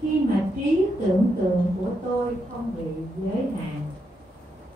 khi mà trí tưởng tượng của tôi không bị giới hạn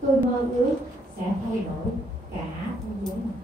tôi mơ ước sẽ thay đổi cả thế giới này.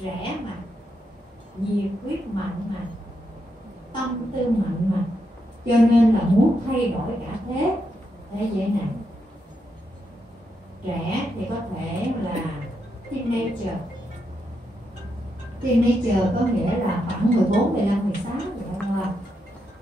Trẻ mà nhiệt huyết mạnh mà tâm tư mạnh mà cho nên là muốn thay đổi cả thế thế giới này. Trẻ thì có thể là teenager. Teenager có nghĩa là khoảng 14, 15, 16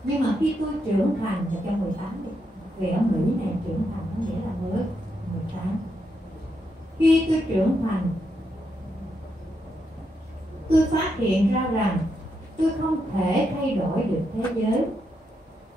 nhưng mà khi tôi trưởng thành là cho 18 đi vì ở Mỹ này trưởng thành có nghĩa là mới 18 khi tôi trưởng thành, tôi phát hiện ra rằng tôi không thể thay đổi được thế giới.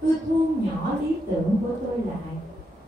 Tôi thu nhỏ lý tưởng của tôi lại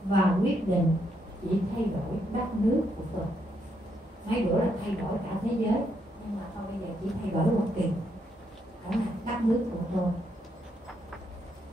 và quyết định chỉ thay đổi đất nước của tôi. Mấy bữa là thay đổi cả thế giới, nhưng mà thôi bây giờ chỉ thay đổi một tiền đó là đất nước của tôi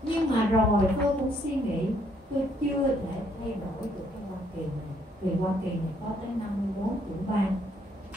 nhưng mà rồi tôi cũng suy nghĩ tôi chưa thể thay đổi được cái Hoa Kỳ này. Vì Hoa Kỳ này có tới 54 trưởng bang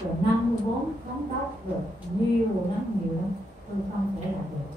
rồi 54 thống đốc rồi nhiều lắm nhiều lắm. Tôi không thể làm được.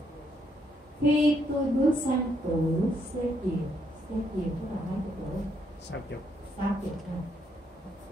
Khi tôi bước sang tuổi xế chiều xế chiều tức là mấy tuổi? Sáu chục. Sáu chục thôi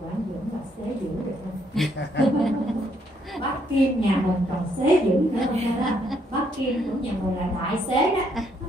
quán dưỡng là xế dữ được không bác kim nhà mình còn xế dữ nữa, không bác kim của nhà mình là đại xế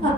đó.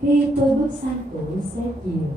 Khi tôi bước sang tuổi xế chiều,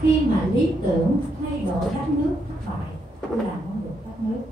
khi mà lý tưởng thay đổi đất nước thất bại, tôi làm không được đất nước.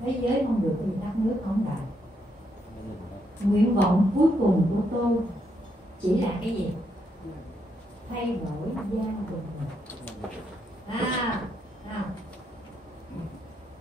Thế giới không được thì đất nước không đại nguyện vọng cuối cùng của tôi chỉ là cái gì? Thay đổi gia đình à, à.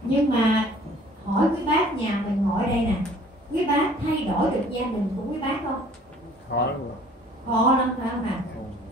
nhưng mà hỏi quý bác nhà mình ngồi đây nè quý bác thay đổi được gia đình của quý bác không? Khó luôn khó lắm phải không ạ?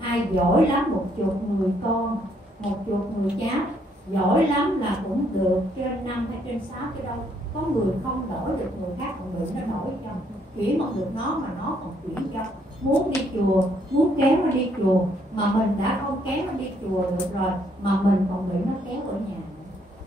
Ai giỏi lắm một chục người con một chục người cháu. Giỏi lắm là cũng được trên năm hay trên sáu cái đâu. Có người không đổi được người khác còn người nó đổi cho. Chuyển một được nó mà nó còn chuyển cho muốn đi chùa, muốn kéo nó đi chùa, mà mình đã không kéo nó đi chùa được rồi, mà mình còn bị nó kéo ở nhà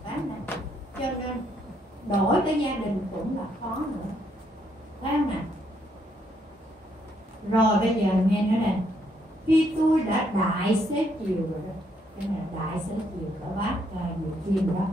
bán này cho nên, đổi cái gia đình cũng là khó nữa. Phải không ạ rồi bây giờ nghe nữa này khi tôi đã đại xế chiều rồi đó, cái này đại xế chiều ở bác và nhiều kim đó,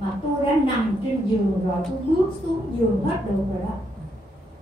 mà tôi đã nằm trên giường rồi, tôi bước xuống giường hết được rồi đó.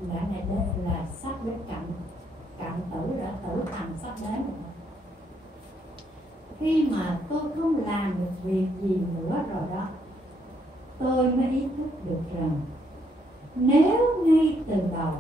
Là này đây là sắp đến cạnh cận tử đã tử thành sắp đến. Khi mà tôi không làm được việc gì nữa rồi đó, tôi mới ý thức được rằng nếu ngay từ đầu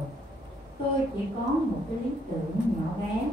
tôi chỉ có một cái lý tưởng nhỏ bé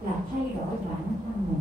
là thay đổi bản thân mình,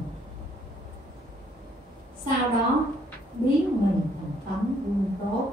sau đó biến mình thành tấm gương tốt.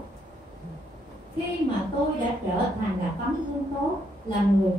Khi mà tôi đã trở thành là tấm gương tốt, là người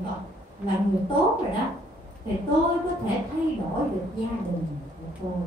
là người tốt rồi đó, thì tôi có thể thay đổi được gia đình của tôi.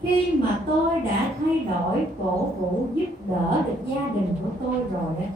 Khi mà tôi đã thay đổi cổ vũ giúp đỡ được gia đình của tôi rồi đó,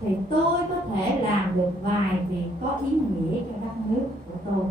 thì tôi có thể làm được vài việc có ý nghĩa cho đất nước của tôi.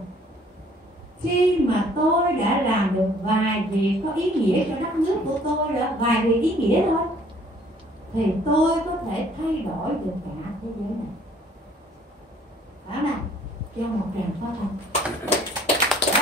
Khi mà tôi đã làm được vài việc có ý nghĩa cho đất nước của tôi rồi vài việc ý nghĩa thôi, thì tôi có thể thay đổi được cả thế giới này. Đó nè cho một tràng pháo thành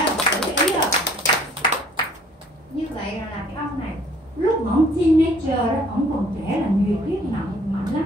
đó tự ý rồi à. như vậy là cái ông này, lúc mà ông teenager đó, ông còn trẻ là nhiệt huyết nặng mạnh lắm.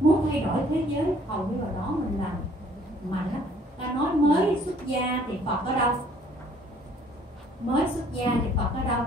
Muốn thay đổi thế giới, hầu như là đó mình làm mạnh lắm. Ta nói mới xuất gia thì phật ở đâu? Mới xuất gia thì phật ở đâu?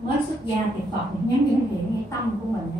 Mới xuất gia thì phật thì nhắm những hiện ngay tâm của mình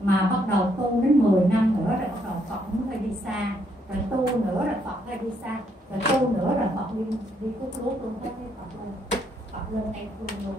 mà bắt đầu tu đến 10 năm nữa rồi bắt đầu phật muốn hơi đi xa rồi tu nữa rồi phật ra đi xa. Rồi tu nữa rồi phật đi đi cút lúa tu cái với phật lên. Phật lên tay luôn luôn.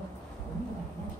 Cũng như vậy đó.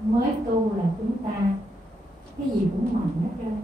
Mới tu là chúng ta, cái gì cũng mạnh hết trơn.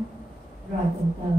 Rồi từ từ,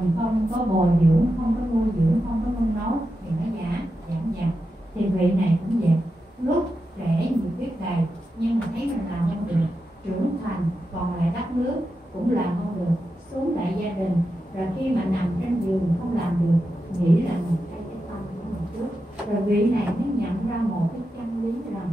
mình không có bồi dưỡng, không có nuôi dưỡng, không có nung nấu, thì nó giảm giảm dần. Thì vị này cũng vậy. Lúc trẻ nhiều biết đầy, nhưng mà thấy mình làm không được, trưởng thành, còn lại đất nước cũng làm không được, xuống đại gia đình rồi khi mà nằm trên giường không làm được, nghĩ là mình cái cái tâm của mình trước. Rồi vị này mới nhận ra một cái chân lý rằng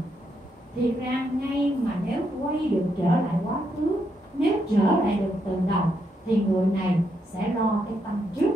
thì ra ngay mà nếu quay được trở lại quá khứ, nếu trở lại được từ đầu, thì người này sẽ lo cái tâm trước.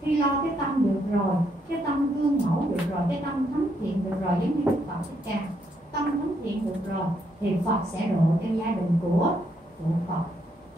Khi lo cái tâm được rồi, cái tâm gương mẫu được rồi, cái tâm thánh thiện được rồi, giống như đức phật thích ca, tâm thánh thiện được rồi, thì phật sẽ độ cho gia đình của của phật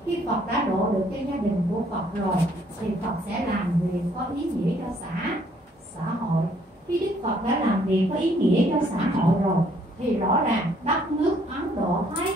khi phật đã độ được cái gia đình của phật rồi, thì phật sẽ làm việc có ý nghĩa cho xã xã hội. Khi đức phật đã làm việc có ý nghĩa cho xã hội rồi, thì rõ ràng đất nước ấn độ thấy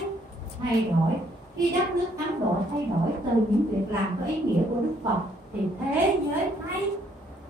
thay đổi. Khi đất nước ấn độ thay đổi từ những việc làm có ý nghĩa của đức phật, thì thế giới thấy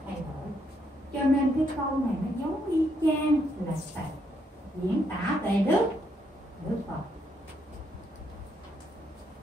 thay đổi. Cho nên cái câu này nó giống y chang là sạch diễn tả về đức đức phật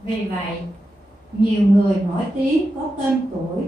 vì vậy, nhiều người nổi tiếng có tên tuổi,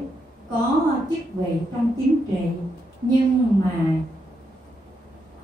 có chức vị trong chính trị, nhưng mà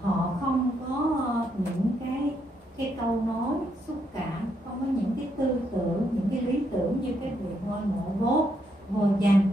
họ không có những cái cái câu nói xúc cảm, không có những cái tư tưởng, những cái lý tưởng như cái việc ngôi mộ vốt vô danh.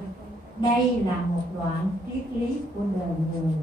Đây là một đoạn triết lý của đời người.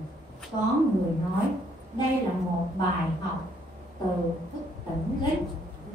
Có người nói, đây là một bài học từ thức tỉnh đến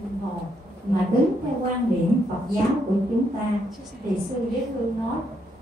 linh hồn mà đứng theo quan điểm Phật giáo của chúng ta, thì sư Đế Hương nói,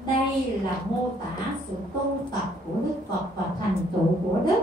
đây là mô tả sự tu tập của Đức Phật và thành tựu của Đức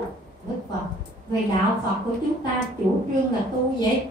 Đức Phật. Về đạo Phật của chúng ta chủ trương là tu gì?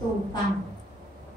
Tu tâm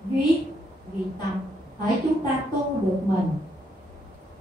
duy vì tâm. Hãy chúng ta tu được mình,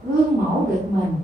gương mẫu được mình,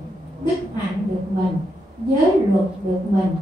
đức hạnh được mình, giới luật được mình,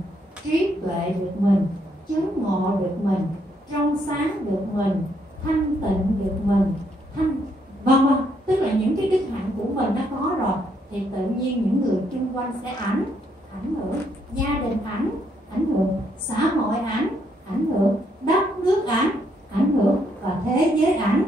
trí tuệ được mình, chứng ngộ được mình, trong sáng được mình thanh tịnh được mình. Thanh vân vân tức là những cái đức hạnh của mình nó có rồi thì tự nhiên những người chung quanh sẽ ảnh ảnh hưởng. Gia đình ảnh ảnh hưởng. Xã hội ảnh ảnh hưởng. Đất nước ảnh ảnh hưởng. Và thế giới ảnh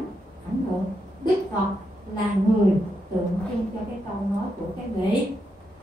ảnh hưởng. Đức phật là người tượng trưng cho cái câu nói của cái vị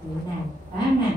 vị này phải này.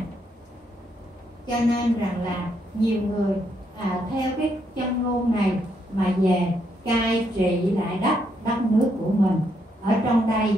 Cho nên rằng là nhiều người à, theo cái chân ngôn này mà về cai trị lại đất đất nước của mình. Ở trong đây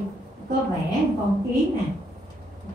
có vẽ con kiến nè.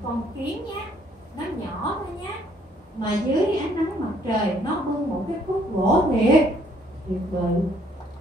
Con kiến nhé nó nhỏ thôi nhé mà dưới ánh nắng mặt trời, nó bưng một cái khúc gỗ thiệt. Tuyệt vời.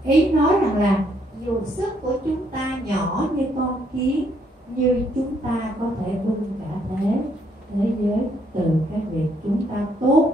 Ý nói rằng là dù sức của chúng ta nhỏ như con kiến, như chúng ta có thể vươn cả thế thế giới từ cái việc chúng ta tốt,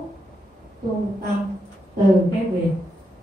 tu tâm, từ cái việc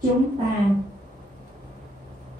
chúng ta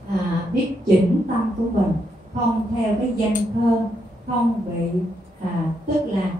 à, biết chỉnh tâm của mình không theo cái danh thơm không bị à, tức là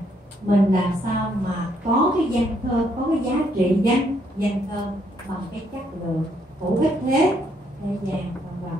mình làm sao mà có cái danh thơ có cái giá trị danh danh thơ bằng cái chất lượng hữu ích thế thế gian vân vân.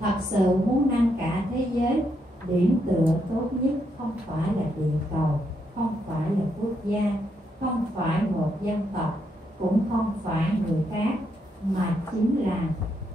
Thật sự muốn nâng cả thế giới điểm tựa tốt nhất không phải là địa cầu không phải là quốc gia không phải một dân tộc cũng không phải người khác mà chính là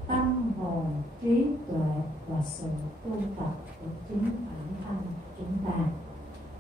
tâm hồn, trí tuệ và sự tu tập của chính bản thân chúng ta.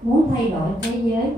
Muốn thay đổi thế giới,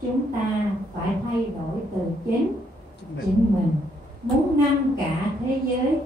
chúng ta phải thay đổi từ chính chính mình. Muốn ngăn cả thế giới,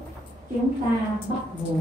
chúng ta bắt buộc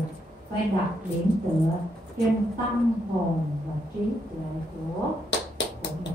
phải đặt điểm tựa trên tâm hồn và trí tuệ của của mình.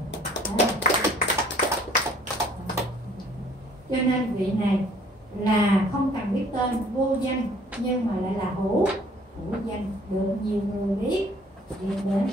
Cho nên vị này là không cần biết tên, vô danh, nhưng mà lại là hữu hữu danh được nhiều người biết. Biết đến.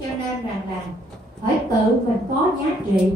Cho nên rằng là phải tự mình có giá trị.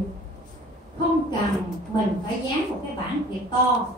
Không cần mình phải dán một cái bảng thiệt to,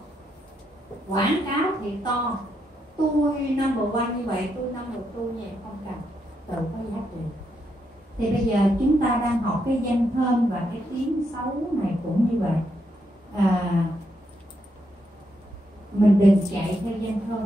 quảng cáo thiệt to. Tôi number one như vậy, tôi number two như vậy, không cần. Tự có giá trị. Thì bây giờ chúng ta đang học cái danh thơm và cái tiếng xấu này cũng như vậy à, mình đừng chạy theo danh thôi.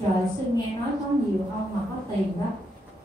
trời xin nghe nói có nhiều ông mà có tiền đó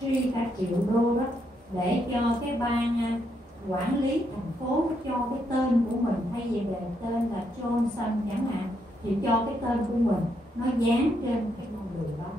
tri cả triệu đô đó để cho cái ban à, quản lý thành phố cho cái tên của mình thay vì đề tên là Johnson chẳng hạn thì cho cái tên của mình nó dán trên cái con đường đó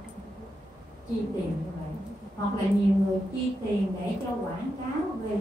chi tiền như vậy hoặc là nhiều người chi tiền để cho quảng cáo về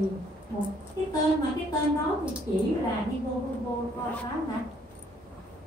một cái tên mà cái tên đó thì chỉ là đi vô vô vô coi phá mà.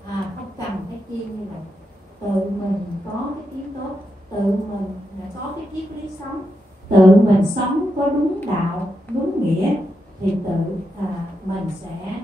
À không cần phải chi như vậy. Tự mình có cái tiếng tốt tự mình là có cái triết lý sống. Tự mình sống có đúng đạo đúng nghĩa thì tự à, mình sẽ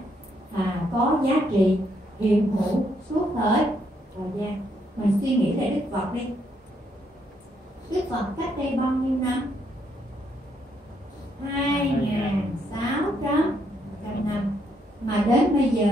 à, có giá trị hiện hữu suốt thời thời gian. Mình suy nghĩ về đức phật đi. Đức phật cách đây bao nhiêu năm? Hai ngàn sáu trăm năm. Mà đến bây giờ,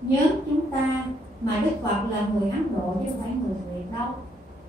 nhớ chúng ta mà đức phật là người ấn độ chứ không phải người việt đâu.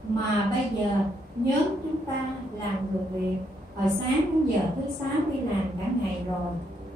Mà bây giờ, nhớ chúng ta là người việt. Hồi sáng đến giờ, thứ sáu đi làm cả ngày rồi.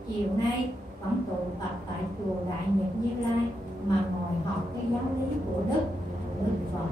Chiều nay vẫn tụ tập tại chùa đại nhật như lai mà ngồi học cái giáo lý của đức đức phật.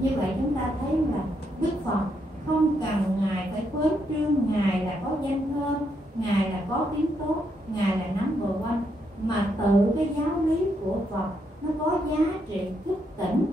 Như vậy chúng ta thấy là đức phật không cần ngài phải phớt trương, ngài là có danh thơm, ngài là có tiếng tốt, ngài là nắm bờ quanh mà tự cái giáo lý của phật, nó có giá trị thức tỉnh.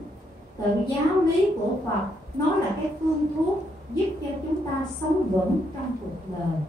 Tự giáo lý của phật, nó là cái phương thuốc giúp cho chúng ta sống vững trong cuộc đời.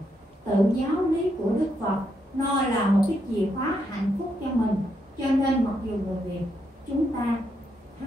Tự giáo lý của đức phật, nó là một cái chìa khóa hạnh phúc cho mình. Cho nên mặc dù người việt, chúng ta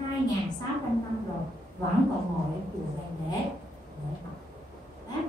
2.600 năm rồi, vẫn còn ngồi ở chùa đại để để học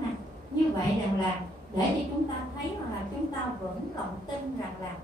nè, như vậy rằng là để cho chúng ta thấy là chúng ta vẫn lòng tin rằng là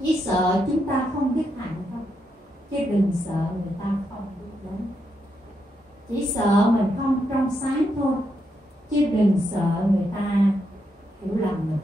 chỉ sợ chúng ta không biết hạnh thôi, chứ đừng sợ người ta không biết đến. Chỉ sợ mình không trong sáng thôi, chứ đừng sợ người ta hiểu lầm mình.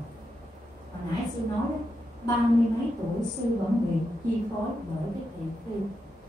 Hồi nãy sư nói đó, ba mươi mấy tuổi sư vẫn bị chi phối bởi cái thị phi,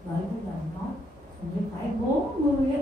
bởi cái lời nói. Như phải bốn mươi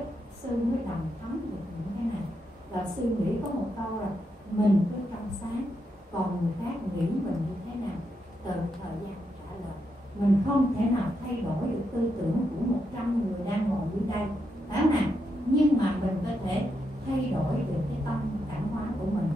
sư mới đồng thấm được những cái này. Và sư nghĩ có một câu là mình cứ trong sáng, còn người khác nghĩ mình như thế nào? Từ thời gian trả lời, mình không thể nào thay đổi được tư tưởng của 100 người đang ngồi dưới đây. Đó nè nhưng mà mình có thể thay đổi được cái tâm cảm hóa của mình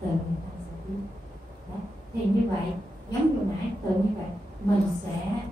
từ người ta sẽ biết. Đấy. thì như vậy, giống như nãy, từ như vậy, mình sẽ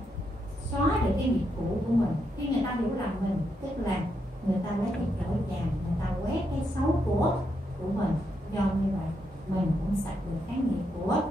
xóa được cái nghiệp cũ của mình. Khi người ta hiểu lầm mình, tức là người ta lấy cái trở vàng người ta quét cái xấu của của mình. Do như vậy mình cũng sạch được cái nghiệp của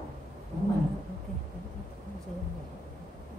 của mình.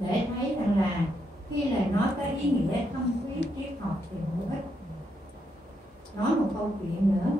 Để thấy rằng là khi lời nói có ý nghĩa thâm thúy triết học thì hữu ích. Nói một câu chuyện nữa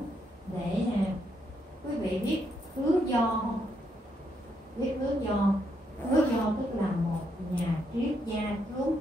để à, quý vị biết hứa do không? Biết hứa do. Hứa do tức là một nhà triết gia trước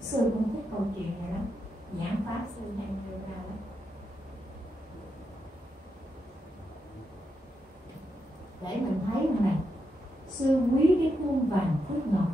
sư cũng thích câu chuyện này lắm pháp sư hàng đưa nào ấy. Để mình thấy rằng này sư quý cái khuôn vàng phước ngọc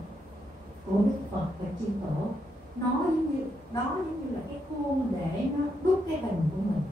của đức phật và chư tổ, nó giống như đó giống như là cái khuôn để nó đúc cái hình của mình.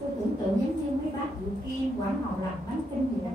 Tôi tưởng tượng giống như mấy bác dự kim, quả hồng làm bánh kinh gì đó.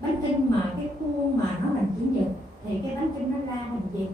Bánh kinh mà cái khuôn mà nó hình chữ nhật, thì cái bánh kinh nó ra hình gì?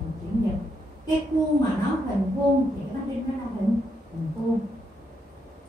Hình chữ nhật cái khuôn mà nó hình vuông thì cái bánh đinh nó ra hình hình vuông.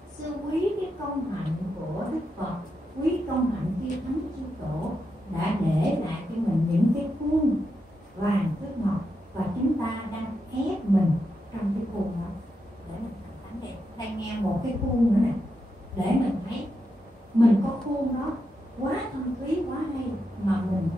Sư quý cái công hạnh của đức phật, quý công hạnh kia thánh chư tổ đã để lại cho mình những cái khuôn vàng thước ngọc và chúng ta đang ép mình trong cái khuôn đó. Để mình thánh đẹp đang nghe một cái khuôn nữa nè. Để mình thấy, mình có khuôn đó quá thâm thúy quá hay mà mình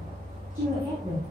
chưa ép được.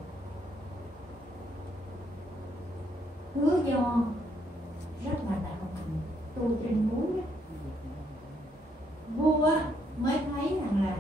Hứa do rất là đạo tu trên núi vua mới thấy rằng là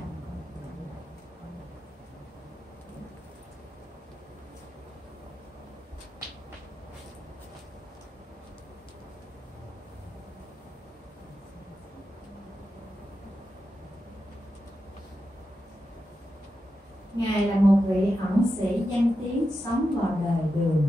Ngài là một vị ẩn sĩ danh tiếng sống vào đời đường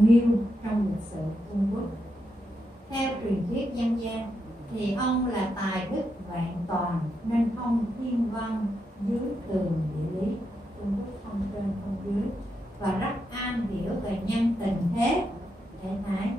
Nghiêu trong lịch sử Trung Quốc Theo truyền dân gian, thì ông là tài đức vạn toàn, nên không thiên văn, dưới tường địa lý Trung Quốc không trên không dưới, và rất am hiểu về nhân tình thế thể thái.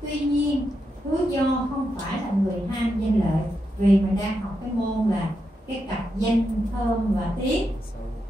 Tuy nhiên hứa do không phải là người ham danh lợi, vì mình đang học cái môn là cái cặp danh thơm và tiếng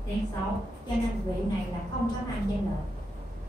tiếng xấu, cho nên vị này là không có ham danh lợi.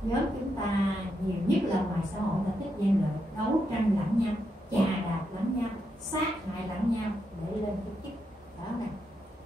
Nhớ chúng ta nhiều nhất là ngoài xã hội là thích danh lợi, đấu tranh lẫn nhau chà đạp lẫn nhau sát hại lẫn nhau để lên cái chức đó này.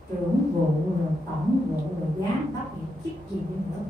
Trưởng vụ rồi tổng vụ rồi giám đốc gì chức gì đi nữa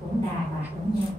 cũng đà bạc lẫn nhau.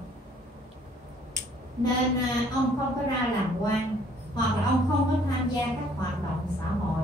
Nên à, ông không có ra làm quan hoặc là ông không có tham gia các hoạt động xã hội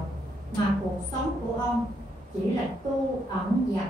mà cuộc sống của ông chỉ là tu ẩn dập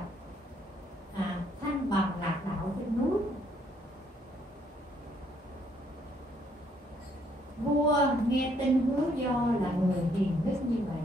à, thanh bằng lạc đạo trên núi. Vua nghe tin hứa do là người hiền đức như vậy.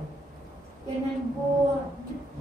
Cho nên vua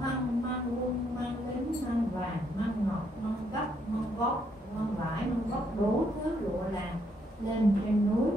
thăng mang quân, mang lính, mang vàng, mang ngọc, mang gấp, mang gót, mang vải, mang gót đủ thứ lụa làm lên trên núi,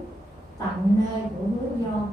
tặng nơi của hứa do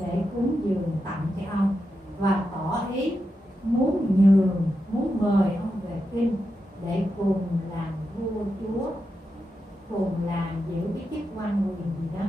để cúng dường tặng cho ông. Và tỏ ý muốn nhường, muốn mời ông về kinh để cùng làm vua chúa, cùng làm giữ cái chức quan quyền gì đó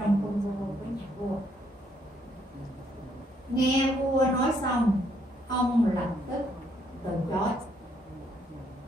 trong cung vua với nhà vua. Nghe vua nói xong, ông lập tức từ chối.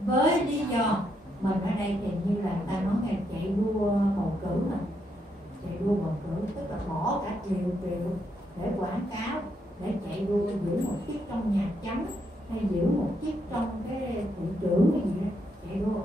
Với lý do mình ở đây thì như là ta nói ngày chạy đua bầu cử mà. Chạy đua bầu cử, tức là bỏ cả triệu triệu để quảng cáo, để chạy đua giữ một chiếc trong nhà trắng hay giữ một chiếc trong cái thị trưởng hay gì đó, chạy đua.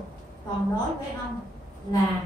Còn đối với ông là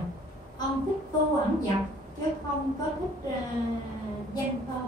ông thích tu ẩn dập chứ không có thích uh, danh thơm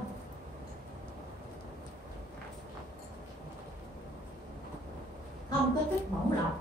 không có thích bổng lộc.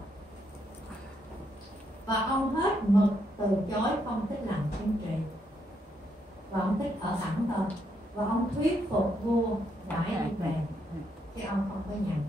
Và ông hết mực từ chối không thích làm chính trị và ông thích ở ẩn thôi. Và ông thuyết phục vua phải đi về chứ ông không có nhận.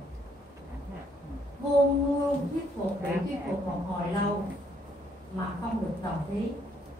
Vua luôn thuyết phục để thuyết phục một hồi lâu mà không được đồng ý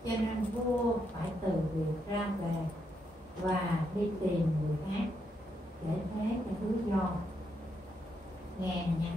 cho nên vua phải từ việc ra về và đi tìm người khác để thế cho hứa do. Nghe nha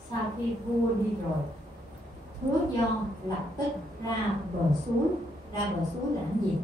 sau khi vua đi rồi hứa do lập tức ra bờ suối. Ra bờ suối làm gì?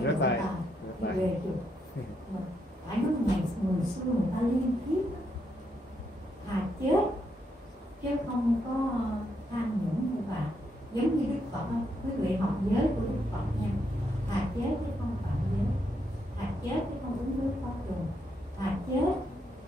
Rửa tay. về phải nói ngày người xưa người ta liên tiếp. Thà chết chứ không có tham nhũng như vậy. Giống như đức phật quý vị học giới của đức phật nha. Thà chết chứ không phạm giới. Thà chết chứ không uống nước không dùng thà chết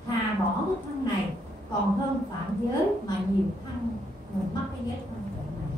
thà bỏ cái thân này, còn hơn phạm giới mà nhiều thân, mình mắc cái giới thân tội này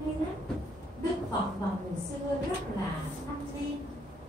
Thế mình. Hay lắm. Đức phật vào người xưa rất là thanh thiên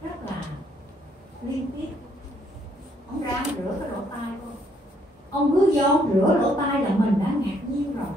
rất là liên tiếp. Ông ra rửa cái lỗ tai luôn ông. Cứ vô rửa lỗ tai là mình đã ngạc nhiên rồi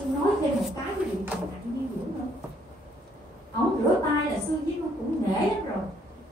xin nói thêm một cái cái vị còn ngạc nhiên nữa nữa. Ông rửa tay là sư với hương cũng nể lắm rồi.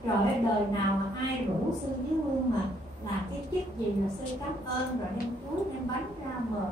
Trời ơi, đời nào mà ai rủ sư với hương mà là cái chức gì là sư cảm ơn, rồi đem chuối đem bánh ra mời.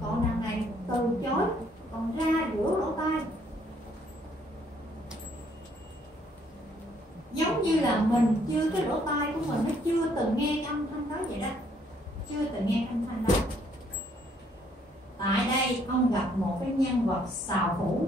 Còn đằng này, từ chối, còn ra rửa lỗ tai. Giống như là mình chưa, cái lỗ tai của mình nó chưa từng nghe âm thanh đó vậy đó. Chưa từng nghe âm thanh đó đây, ông gặp một cái nhân vật xào phủ.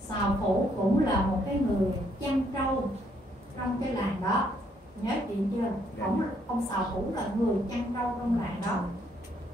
Xào phủ cũng là một cái người chăn trâu trong cái làng đó. Nhớ chuyện chưa? Ông ông xào phủ là người chăn trâu trong làng đó.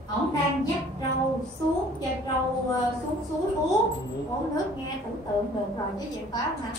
Ông đang dắt trâu xuống, cho trâu ờ, xuống suối uống. Uống nước nghe tưởng tượng được rồi chứ gì phải hả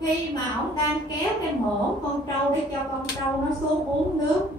khi mà ông đang kéo cái mổ con trâu để cho con trâu nó xuống uống nước,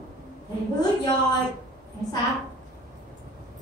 thì hứa do sao?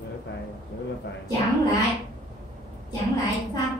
Rửa tay rửa tay chặn lại. Chặn lại sao?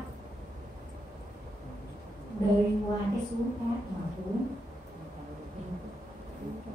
Đi qua cái suối khác mà uống.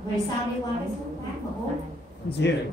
Vì sao đi qua cái suối khác mà uống. Yeah.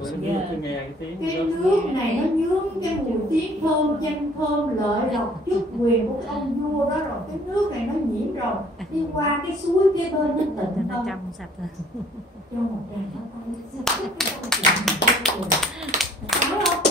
cái nước này nó nhướng cái mùi tiếng thơm danh thơm lợi lộc chức quyền của ông vua đó rồi. Cái nước này nó nhiễm rồi. Đi qua cái suối cái bên nó tịnh nó trong sạch rồi cho một tràng pháo tay phải không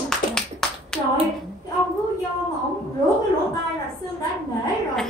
trời, cái ông cứ do mà ông rửa cái lỗ tai là xương đã nể rồi.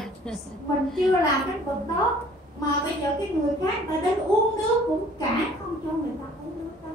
Mình chưa làm cái vật đó, mà bây giờ cái người khác mà đến uống nước cũng cả không cho người ta uống nước đó.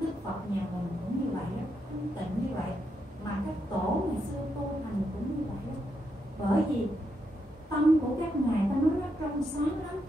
Đức phật nhà mình cũng như vậy đó thanh tịnh như vậy, mà các tổ ngày xưa tu hành cũng như vậy đó bởi vì tâm của các ngài ta nói nó trong sáng lắm.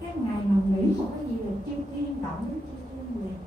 Các ngài mà nghĩ một cái gì là chư thiên, động đến chư thiên liền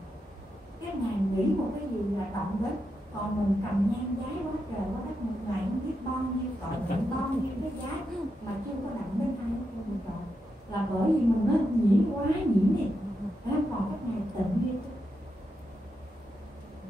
các ngài nghĩ một cái gì là động đến. Còn mình cầm nhang giái quá trời quá đất một ngày không biết bao nhiêu tội nhận bao nhiêu cái giá mà chưa có động đến ai hết trơn rồi. Là bởi vì mình nó nhiễm quá nhiễm này còn các ngài tịnh đi.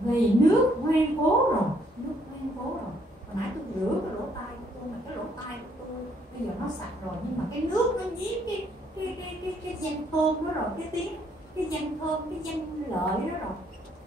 Vì nước quen cố rồi nước quen cố rồi. Hồi nãy tôi rửa cái lỗ tai của tôi mà cái lỗ tai của tôi bây giờ nó sạch rồi nhưng mà cái nước nó nhiễm cái cái cái cái cái danh thơm đó rồi cái tiếng cái danh thơm cái danh lợi đó rồi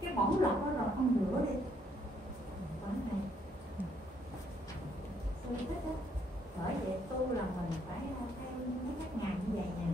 cái bổng lọc đó rồi con rửa đi. Quá này. Tôi thích á bởi vậy tu là mình phải ờ, thay mấy các ngày như vậy nè.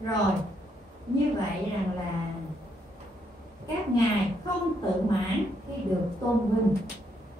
Rồi, như vậy rằng là các ngài không tự mãn khi được tôn vinh.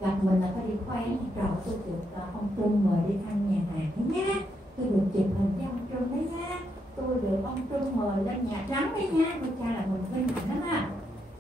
Gặp mình là phải đi khoe trời tôi được ờ, ông trương mời đi ăn nhà hàng nhé tôi được chụp hình với ông trung đấy nhé tôi được ông Trung mời lên nhà trắng đấy nha, tôi cha là mình vinh hạnh lắm ha,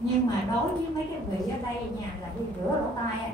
nhưng mà đối với mấy cái vị ở đây nhà là đi rửa lỗ tai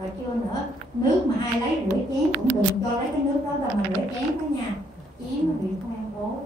rồi chưa nữa nước mà ai lấy rửa chén cũng đừng cho lấy cái nước đó rồi mà rửa chén đó nha. Chén nó bị hoang bố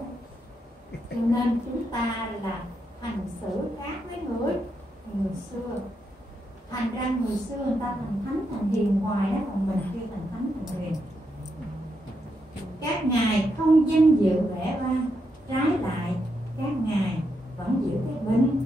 cho nên chúng ta là hành xử khác với người người xưa. Thành ra người xưa người ta thành thánh thành hiền hoài đó còn mình chưa thành thánh thành hiền. Các ngài không danh dự vẻ vang trái lại các ngài vẫn giữ cái bình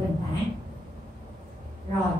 bình thản rồi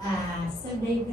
à sư đi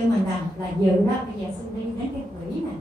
cái mình làm là dự đó. Bây giờ sư đi đến cái quỷ nè.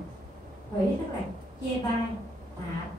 Quỷ tức là chê bai hạ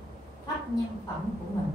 thấp nhân phẩm của mình.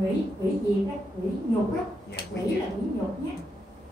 Quỷ quỷ gì đó? Quỷ nhục đó. Dạ quỷ là quỷ nhục nhé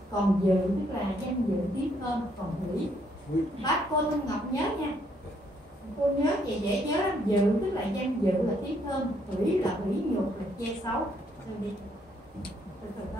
còn dự tức là danh dự tiếng ơn còn quỷ bác cô Thu Ngọc nhớ nha. Cô nhớ về dễ nhớ lắm. Dự tức là danh dự là tiếng ơn. Quỷ là quỷ nhục là che xấu. Rồi đi. Từ từ đó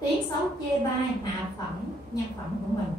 tiếng xấu chê bai hạ phẩm nhân phẩm của mình.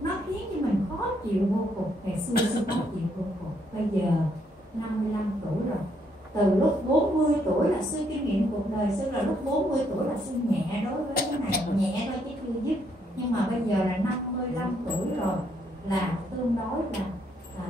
Nó khiến cho mình khó chịu vô cùng. Ngày xưa sẽ khó chịu vô cùng. Bây giờ 55 tuổi rồi. Từ lúc 40 tuổi là sư kinh nghiệm cuộc đời sư là lúc 40 tuổi là sư nhẹ đối với cái này. Nhẹ thôi chứ chưa dứt. Nhưng mà bây giờ là 55 tuổi rồi là tương đối là à,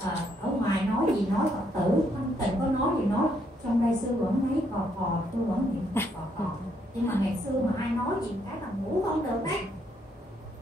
à, ở ngoài nói gì nói phật tử thanh tịnh có nói gì nói trong đây sư vẫn thấy cò cò, tôi vẫn niệm cò cò. Nhưng mà ngày xưa mà ai nói gì cái là ngủ không được đấy.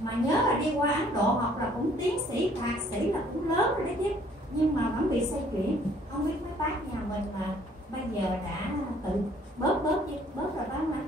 Mà nhớ là đi qua Ấn Độ học là cũng tiến sĩ, thạc sĩ là cũng lớn rồi đấy chứ. Nhưng mà vẫn bị xoay chuyển. Không biết mấy bác nhà mình mà bây giờ đã tự bớt bớt chứ bớt rồi bác mà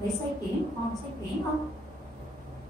bị xoay chuyển, còn xoay chuyển không?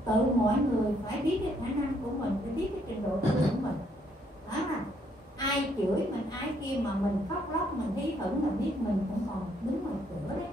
Tự mọi người phải biết cái khả năng của mình, phải biết cái trình độ của mình. Đó là ai chửi mình ai kia mà mình khóc lóc mình hí hửng mình biết mình cũng còn đứng ngoài cửa đấy.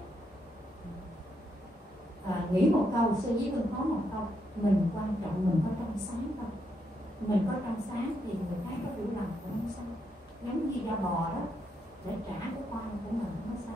À, nghĩ một câu sư với hương có một câu mình quan trọng mình có trong sáng không? Mình có trong sáng thì người khác có hiểu lầm cũng không sao. Giống như da bò đó để trả cái quan của mình không sao.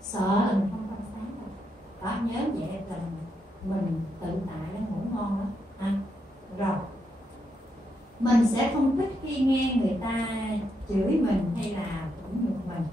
Sợ là mình không trong sáng đâu. Đó nhớ vậy là mình tự tại nó ngủ ngon đó. Ha rồi mình sẽ không thích khi nghe người ta chửi mình hay là cũng nhục mình.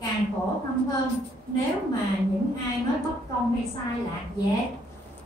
Càng khổ tâm hơn, nếu mà những ai nói bất công hay sai lạc về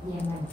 về mình.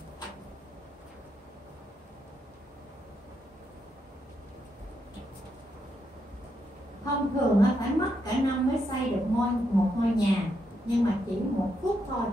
Thông thường phải mất cả năm mới xây được ngôi, một ngôi nhà, nhưng mà chỉ một phút thôi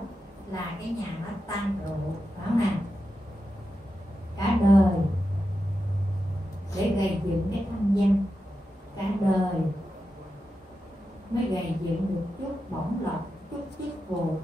là cái nhà nó tan trụ, phải không nào? Cả đời để gây dựng cái thanh danh cả đời. Mới gây dựng được chút bổng lộc, chút chức vụ.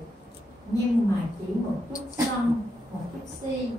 Nhưng mà chỉ một chút sân một chút si,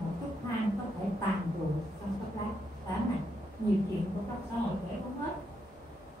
một chút than có thể tàn rụi trong các lá đó này. Nhiều chuyện của các xã hội kể không hết.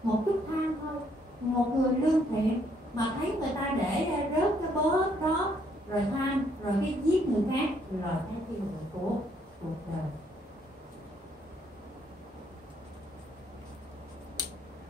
Một chút than thôi, một người lương thiện mà thấy người ta để rớt cái bớt đó, rồi than, rồi cái giết người khác, rồi cái tiêu của cuộc đời.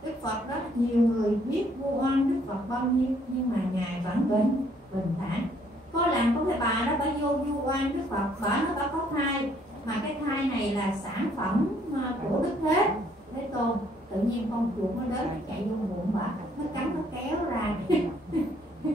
Đức Phật đó, nhiều người biết vu oan Đức Phật bao nhiêu, nhưng mà ngài vẫn bình bình thản. Có làm có cái bà đó, bà vô vu oan Đức Phật, bà nó bà có thai, mà cái thai này là sản phẩm à, của Đức Thế Thế Tôn. Tự nhiên con chuột nó đến, nó chạy vô bụng, bà nó cắn, nó kéo ra.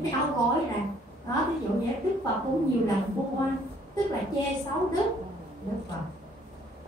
Cái áo gối ra đó ví dụ vậy Đức Phật cũng nhiều lần vu oan, tức là che xấu Đức Đức Phật.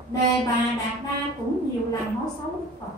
Đề bà đạt đa cũng nhiều lần nói xấu Đức Phật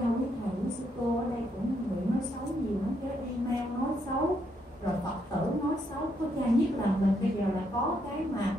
chào quý thầy quý sư cô ở đây cũng người nói xấu nhiều lắm cái email nói xấu, rồi phật tử nói xấu. Có cha nhất là mình bây giờ là có cái mà,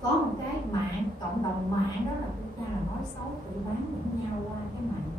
có một cái mạng, cộng đồng mạng đó là chúng ta là nói xấu, tự bán lẫn nhau qua cái mạng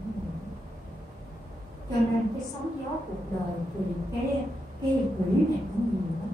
cho nên cái sóng gió cuộc đời thì cái cái quỷ này cũng nhiều lắm.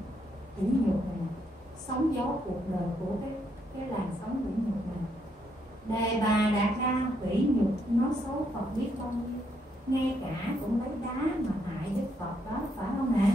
Quỷ nhục này, sóng gió cuộc đời của cái cái làn sóng quỷ nhục này đề bà đạt đa quỷ nhục nói xấu phật biết không? Ngay cả cũng lấy đá mà hại đức phật đó phải không ạ?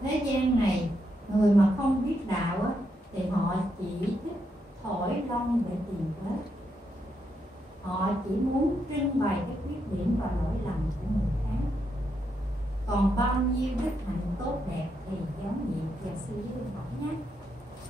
Thế gian này người mà không biết đạo á, thì họ chỉ thích thổi lông để tìm vết. Họ chỉ muốn trưng bày cái khuyết điểm và lỗi lầm của người khác. Còn bao nhiêu đức hạnh tốt đẹp thì giống nhiệm và sư với hỏi nhé.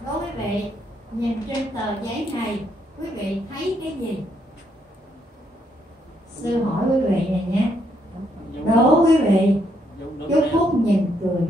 Đối với vị nhìn trên tờ giấy này quý vị thấy cái gì? Sư hỏi quý vị này nhé. Đố quý vị chúc phúc nhìn cười.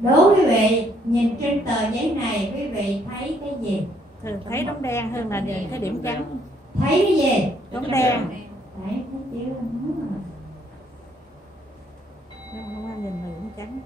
Đố quý vị nhìn trên tờ giấy này quý vị thấy cái gì? Thường thấy đống đen hơn là nhìn cái điểm trắng. Thấy cái gì? Đống đen. Đấy thấy rồi. không nhìn trắng.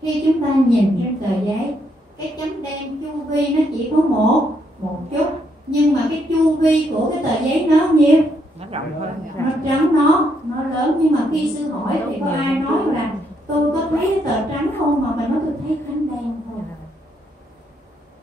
Khi chúng ta nhìn trên tờ giấy cái chấm đen chu vi nó chỉ có một một chút. Nhưng mà cái chu vi của cái tờ giấy nó nhiêu nó rộng hơn. Nó trắng nó nó lớn. Nhưng mà khi sư hỏi thì có ai nói là tôi có thấy cái tờ trắng không mà mình nói tôi thấy cánh đen thôi?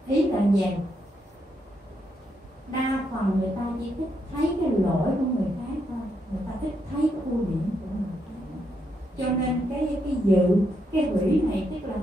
Ý là gì đa phần người ta chỉ thích thấy cái lỗi của người khác thôi. Người ta thích thấy cái ưu điểm của người khác. Cho nên cái cái dự cái hủy này tức là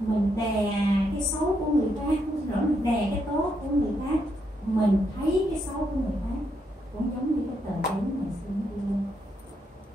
mình đè cái xấu của người khác rồi mình đè cái tốt của người khác. Mình thấy cái xấu của người khác cũng giống như cái tờ giấy ngày xưa nó đi lên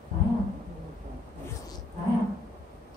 phải không? Phải không?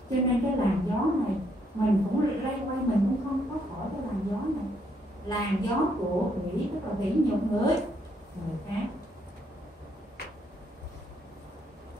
Cho nên cái làn gió này, mình cũng lây quay mình cũng không có khỏi cái làn gió này. Làn gió của quỷ, tức là quỷ nhục người người khác.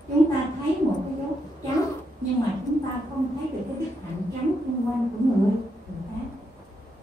Chúng ta thấy một cái dấu trắng nhưng mà chúng ta không thấy được cái đức hạnh trắng xung quanh của người người khác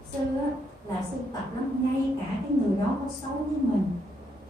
sư á, là sư tập lắm ngay cả cái người đó có xấu với mình.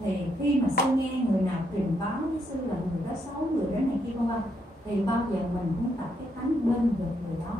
Thì khi mà sư nghe người nào trình báo với sư là người đó xấu người đó này kia vân vân thì bao giờ mình cũng tập cái tánh bên về người đó.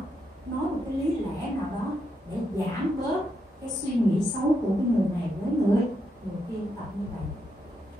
Nói một cái lý lẽ nào đó để giảm bớt cái suy nghĩ xấu của cái người này với người người kia tập như vậy.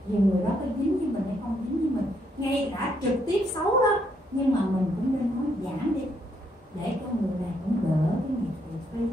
Vì người đó có dính với mình hay không dính với mình ngay cả trực tiếp xấu đó nhưng mà mình cũng nên nói giảm đi để cho người này cũng đỡ cái nghiệp thị phi.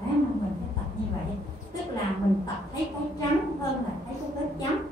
Đấy mà mình phải tập như vậy tức là mình tập thấy cái trắng hơn là thấy cái vết chấm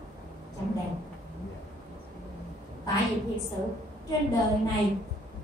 chấm đen tại vì thiệt sự trên đời này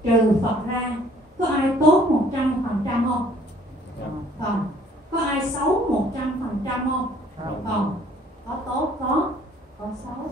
trừ Phật ra có ai tốt một trăm phần trăm không? Không. Có ai xấu một trăm phần trăm không. Không. Có tốt có. Có xấu.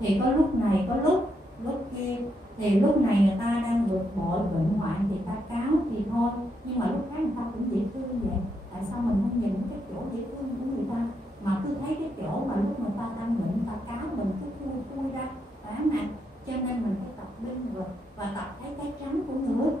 Thì có lúc này có lúc lúc kia thì lúc này người ta đang vượt bội bệnh hoạn thì ta cáo thì thôi. Nhưng mà lúc khác người ta cũng dễ thương vậy. Tại sao mình không nhìn cái chỗ dễ thương của người ta? Mà cứ thấy cái chỗ mà lúc người ta đang bệnh ta cáo mình cứ vui vui ra phải mà cho nên mình phải tập binh vực và tập thấy cái trắng của người.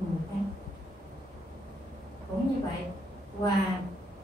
Người ta. Cũng như vậy và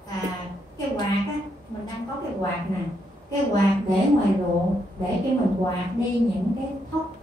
à, cái quạt á mình đang có cái quạt nè. Cái quạt để ngoài ruộng để cho mình quạt đi những cái thóc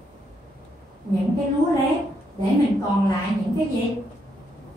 những cái lúa lép để mình còn lại những cái gì?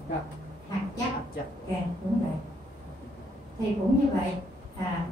Chất. hạt chất. Chất. ok đúng vậy. Thì cũng như vậy à,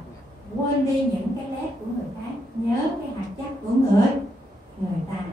quên đi những cái lép của người khác nhớ cái hạt chất của người người ta.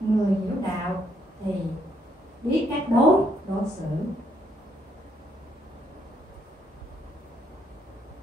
Người hiểu đạo thì biết cách đối đối xử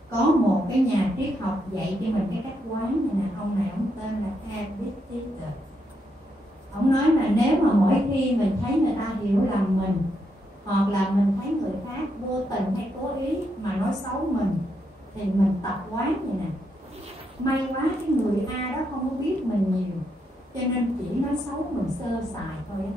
có một cái nhà triết học dạy cho mình cái cách quán này nè, ông này ông tên là Epictetus ông nói là nếu mà mỗi khi mình thấy người ta hiểu lầm mình, hoặc là mình thấy người khác vô tình hay cố ý mà nói xấu mình, thì mình tập quán vậy nè. May quá cái người A đó không có biết mình nhiều, cho nên chỉ nói xấu mình sơ sài thôi á.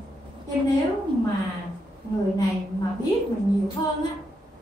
Chứ nếu mà người này mà biết mình nhiều hơn á,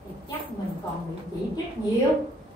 thì chắc mình còn bị chỉ trích nhiều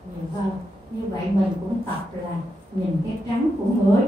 nhiều hơn. Như vậy mình cũng tập là nhìn cái trắng của người.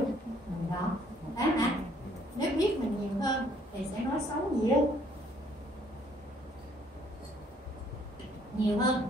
Đó đó hả nếu biết mình nhiều hơn thì sẽ nói xấu nhiều. Nhiều hơn.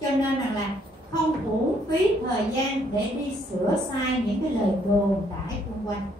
Cho nên rằng là không uổng phí thời gian để đi sửa sai những cái lời đồn đãi xung quanh.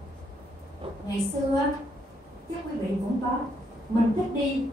Ngày xưa chắc quý vị cũng có, mình thích đi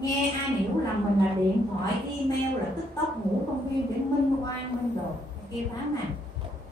nghe ai hiểu lầm mình là điện thoại, email là tiktok, ngủ công viên để minh oan minh đồ. Kia phá mà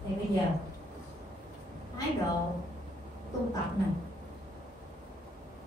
thì bây giờ, thái độ tu tập này,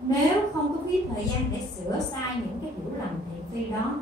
nếu không có phí thời gian để sửa sai những cái hiểu lầm thị phi đó,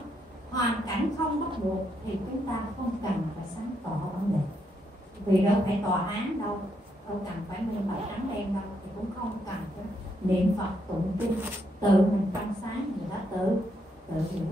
hoàn cảnh không bắt buộc thì chúng ta không cần phải sáng tỏ vấn đề. Vì đâu phải tòa án đâu đâu cần phải minh bạch trắng đen đâu, thì cũng không cần chứ niệm phật tụng kinh tự mình trong sáng người ta tự tự hiểu.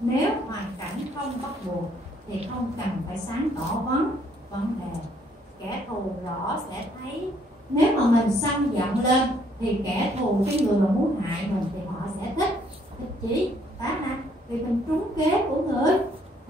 Nếu hoàn cảnh không bắt buộc thì không cần phải sáng tỏ vấn vấn đề. Kẻ thù rõ sẽ thấy. Nếu mà mình sân giận lên thì kẻ thù, cái người mà muốn hại mình thì họ sẽ thích thích chỉ phá ra vì mình trúng kế của người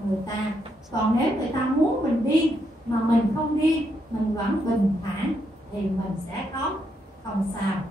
người ta. Còn nếu người ta muốn mình điên mà mình không điên mình vẫn bình thản thì mình sẽ không không sao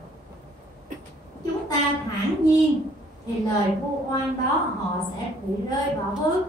ta thản nhiên thì lời vu oan đó họ sẽ bị rơi vào hư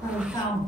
hư không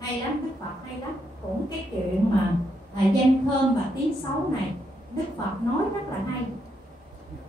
hay lắm đức phật hay lắm. Cũng cái chuyện mà à, danh thơm và tiếng xấu này đức phật nói rất là hay.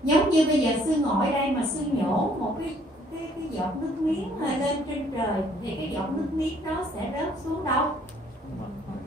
Giống như bây giờ sư ngồi đây mà sư nhổ một cái cái, cái giọt nước miếng lên trên trời thì cái giọt nước miếng đó sẽ rớt xuống đâu?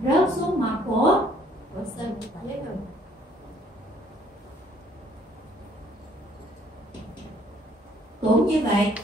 Rớt xuống mặt của của sư. Với người cũng như vậy,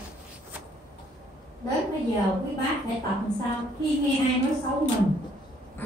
đến bây giờ quý bác phải tập làm sao khi nghe ai nói xấu mình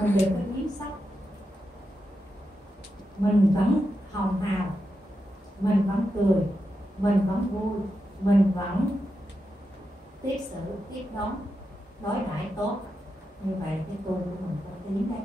mình đừng có biến sắc. Mình vẫn hồng hào, mình vẫn cười, mình vẫn vui, mình vẫn tiếp xử, tiếp đón, đối đãi tốt. Như vậy cái tu của mình có tiến đấy.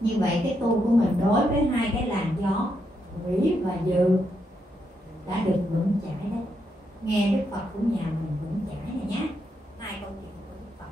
Như vậy cái tu của mình đối với hai cái làn gió quỷ và dự đã được vững chãi đấy nghe đức phật của nhà mình cũng giải này nhé hai câu chuyện của đức phật.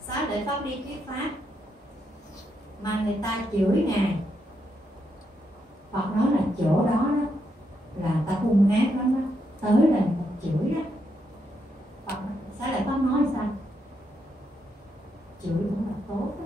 Xá lợi pháp đi thuyết pháp. Mà người ta chửi ngài. Phật nói là chỗ đó đó là ta hung ác lắm đó. Tới là người ta chửi đó. Phật xá lợi pháp nói sao? Chửi cũng là tốt đó.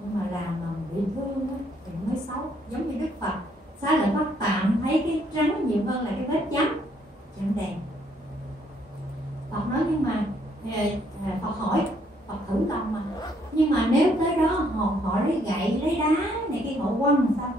Nhưng mà làm mà bị thương đó, thì mới xấu. Giống như đức phật xá lợi pháp tạm, thấy cái trắng nhiều hơn là cái vết chấm. Chẳng đèn. Phật nói nhưng mà ờ, ờ, phật hỏi, phật thử lòng mà. Nhưng mà nếu tới đó họ họ lấy gậy, lấy đá này kia, họ quăng sao?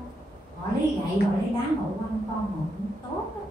Họ lấy gậy, họ lấy đá, họ quăng con họ cũng tốt đó.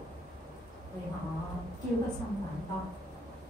thì họ chưa có xâm phạm con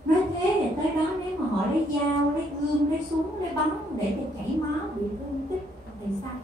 nói thế thì tới đó nếu mà họ lấy dao, lấy gươm, lấy súng, lấy bắn để cho chảy máu, bị thương tích, thì sao?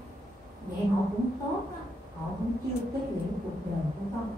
Vậy họ cũng tốt đó họ vẫn chưa kết liễu cuộc đời của con.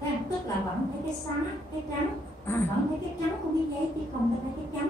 Thế à, tức là vẫn thấy cái xá cái trắng. Vẫn thấy cái trắng của cái giấy chứ không thấy cái trắng.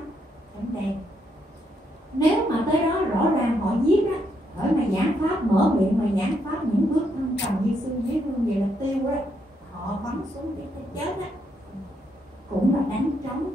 Cảnh đen nếu mà tới đó rõ ràng họ giết á ở mà giảng pháp mở miệng mà giảng pháp những bước thăng trầm như sư dưới hương vậy là tiêu đó họ bắn xuống cái cái chết á. Cũng là đánh trống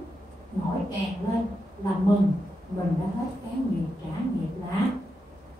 nổi càng lên là mừng. Mình đã hết cái nghiệp trả nghiệp lá,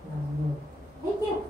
là người thấy chưa?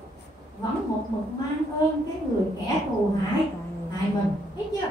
Vẫn một mực mang ơn cái người kẻ thù hại hại mình. Biết chưa?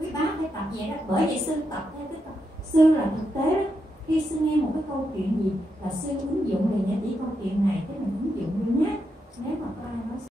Quý bá phải tập vậy đó. Bởi vậy sư tập theo cái tập. Sư là thực tế đó. Khi sư nghe một cái câu chuyện gì là sư ứng dụng liền nha chỉ câu chuyện này, cái mình ứng dụng luôn nhé. Nếu mà có ai nói